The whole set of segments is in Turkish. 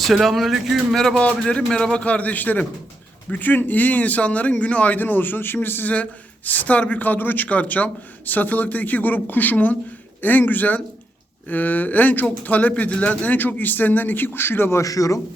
Selamünaleyküm. Merhaba abilerim, merhaba kardeşlerim. Bütün iyi insanların günü aydın olsun. Şimdi size star bir kadro çıkartacağım. Satılıkta iki grup kuşumun en güzel, e, en çok talep edilen, en çok istenilen iki kuşuyla başlıyorum.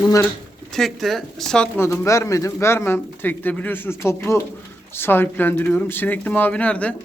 Bunları tekte satmadım, vermedim. Vermem tekte biliyorsunuz toplu sahiplendiriyorum. Sinekli mavi nerede?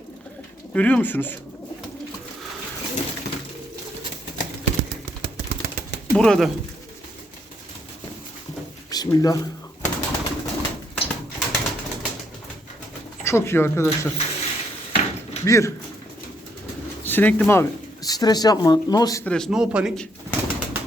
Görüyor musunuz? Burada. Bismillah. Çok iyi arkadaşlar. Bir. Sinekli mavi. Stres yapma. No stres, no panik.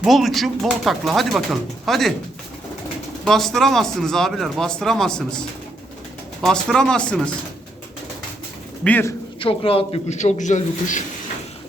Bol uçum, bol takla. Hadi bakalım. Hadi. Bastıramazsınız abiler. Bastıramazsınız. Bastıramazsınız. Bir. Çok rahat bir kuş. Çok güzel bir kuş.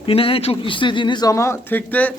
Yine en çok istediğiniz ama tekte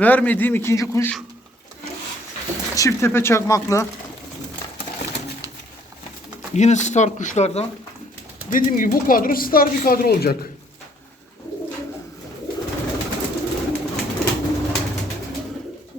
vermediğim ikinci kuş. Çift tepe çakmakla. Yine star kuşlardan. Dediğim gibi bu kadro star bir kadro olacak.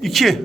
İki.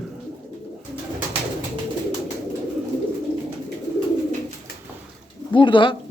Burada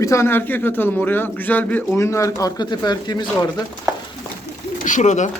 bir tane erkek atalım oraya. Güzel bir oyunlu arka tepe erkeğimiz vardı. Şurada.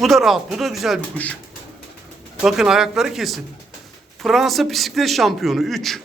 Bu da rahat. Bu da güzel bir kuş. Bakın ayakları kesin. Fransa bisiklet şampiyonu 3.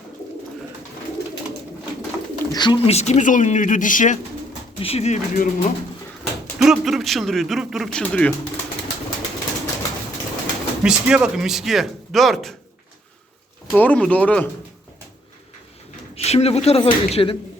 Şu miskimiz oyunluydu dişi. Dişi diye biliyorum bunu. Durup durup çıldırıyor. Durup durup çıldırıyor. Miskiye bakın miskiye. 4. Doğru mu? Doğru. Şimdi bu tarafa geçelim.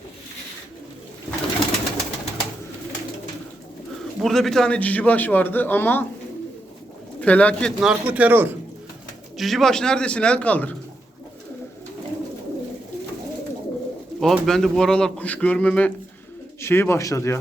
Burada bir tane cicibaş vardı ama felaket, narko terör. Cicibaş neredesin? El kaldır. Abi ben de bu aralar kuş görmeme şeyi başladı ya.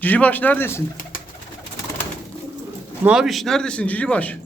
Cicibaş neredesin? Maviş neredesin Cicibaş?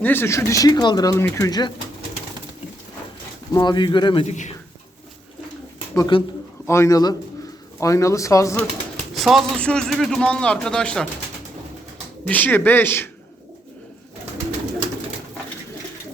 Neyse şu dişiyi kaldıralım ilk önce. Maviyi göremedik. Bakın aynalı. Aynalı sazlı. Sazlı sözlü bir dumanlı arkadaşlar. Dişi 5.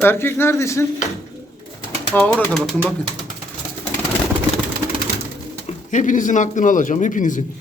Erkek neredesin? Aa orada bakın bakın. Hepinizin aklını alacağım. Hepinizin.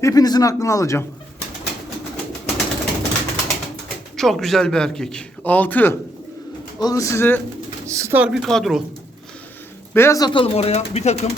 Hepinizin aklını alacağım. Çok güzel bir erkek. 6. Alın size star bir kadro. Beyaz atalım oraya bir takım.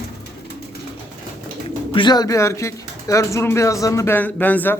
Güzel bir erkek. Erzurum beyazlarını ben, benzer.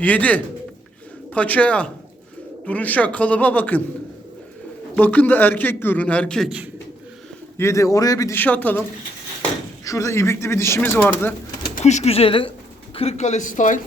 7. Paçaya, duruşa, kalıba bakın. Bakın da erkek görün erkek. 7. Oraya bir dişi atalım. Şurada ibikli bir dişimiz vardı. Kuş güzeli. Kırıkkale style.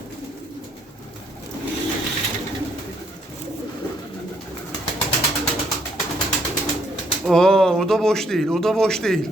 Aa, o da boş değil. O da boş değil.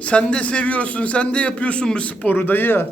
Sen de seviyorsun. Sen de yapıyorsun bu sporu dayı.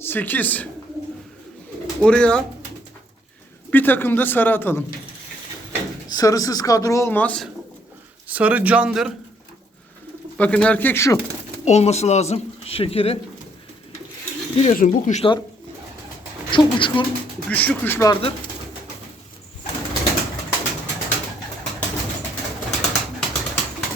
8. Oraya bir takım da sarı atalım. Sarısız kadro olmaz. Sarı candır. Bakın erkek şu olması lazım. Şekeri. Biliyorsun bu kuşlar çok uçkun, güçlü kuşlardır.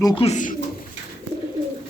Dokuz.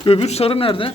Öbür sarı nerede?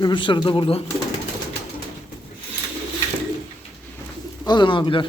Öbür sarı da burada. Alın abiler.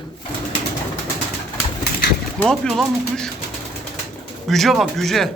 Ne yapıyor lan bu kuş? Güce bak güce.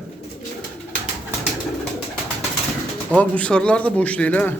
Abi bu sarılar da boş değil ha.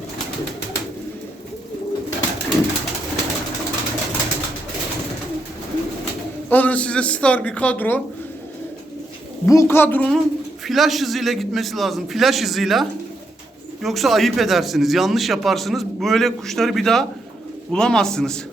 Alın size star bir kadro. Bu kadronun flash hızıyla gitmesi lazım. Flash hızıyla. Yoksa ayıp edersiniz. Yanlış yaparsınız. Böyle kuşları bir daha bulamazsınız.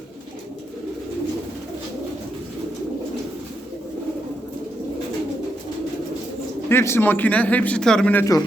Hepsi makine, hepsi terminatör.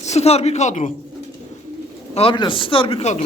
Star bir kadro. Abiler star bir kadro.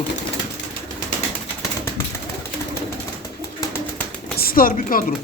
Star bir kadro.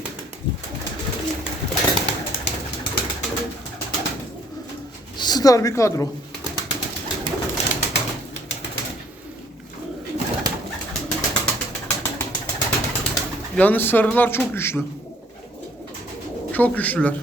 Star bir kadro. Yalnız sarılar çok güçlü. Çok güçlüler.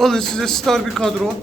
Alın size star bir kadro.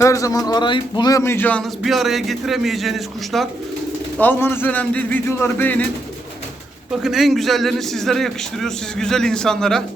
Her zaman arayıp bulamayacağınız, bir araya getiremeyeceğiniz kuşlar. Almanız önemli değil. Videoları beğenin. Bakın en güzellerini sizlere yakıştırıyor. Siz güzel insanlara.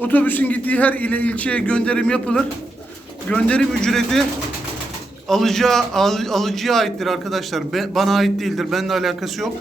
Otobüsün gittiği her ile ilçeye gönderim yapılır. Gönderim ücreti alıcıya, al- alıcıya aittir arkadaşlar. Be- bana ait değildir. Benimle alakası yok.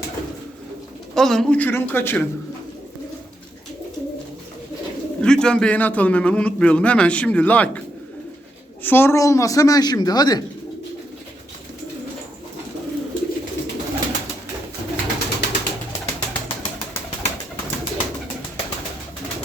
Alın, uçurun, kaçırın. Lütfen beğeni atalım hemen unutmayalım. Hemen şimdi like. Sonra olmaz hemen şimdi hadi.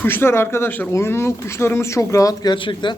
Kuşlar arkadaşlar oyunlu kuşlarımız çok rahat gerçekten.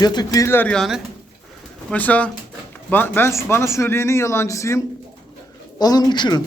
Yatık değiller yani. Mesela ben, ben bana söyleyenin yalancısıyım. Alın uçurun.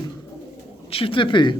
Çift tepeyi.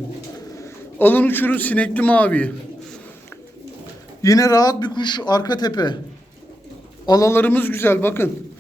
Alın uçurun sinekli maviyi. Yine rahat bir kuş arka tepe. Alalarımız güzel bakın.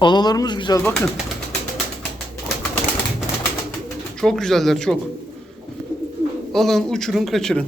Alalarımız güzel bakın. Çok güzeller çok. Alın uçurun kaçırın.